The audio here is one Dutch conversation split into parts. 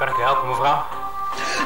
Kan ik u helpen, mevrouw?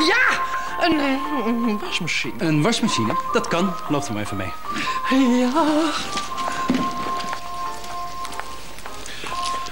Ja, een, een wasmachine. Een wasmachine? Dat kan. Loopt er maar even mee. Ja.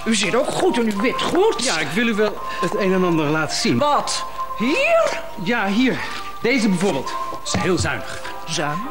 U zit ook goed en u weet goed. Ja, ik wil u wel het een en ander laten zien. Wat? Hier? Ja, hier. Deze bijvoorbeeld. Is heel zuinig. Zuin.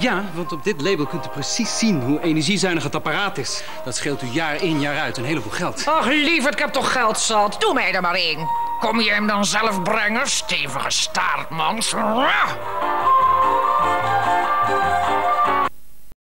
Ja, want op dit label kunt u precies zien hoe energiezuinig het apparaat is. Dat scheelt u jaar in, jaar uit een heleboel geld. Ach, lieverd, ik heb toch geld zat. Doe mij er maar in. Kom je hem dan zelf brengen, stevige staartmans?